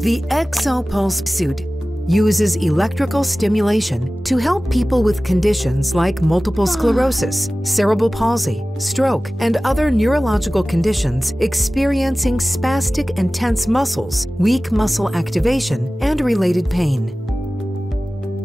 The ExoPulse suit uses electrical stimulation to help people with conditions like multiple ah. sclerosis, cerebral palsy, stroke, and other neurological conditions experiencing spastic and tense muscles, weak muscle activation, and related pain.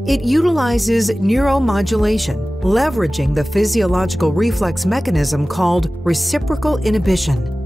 It utilizes neuromodulation, leveraging the physiological reflex mechanism called reciprocal inhibition.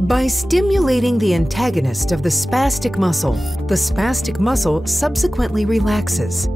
By stimulating the antagonist of the spastic muscle, the spastic muscle subsequently relaxes.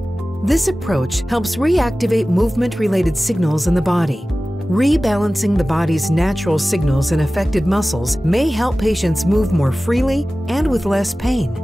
This approach helps reactivate movement-related signals in the body. Rebalancing the body's natural signals in affected muscles may help patients move more freely and with less pain.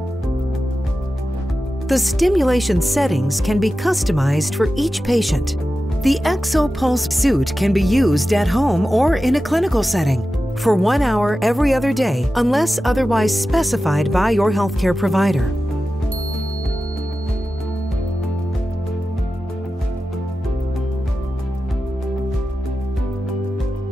The stimulation settings can be customized for each patient. The ExoPulse suit can be used at home or in a clinical setting for one hour every other day unless otherwise specified by your healthcare provider.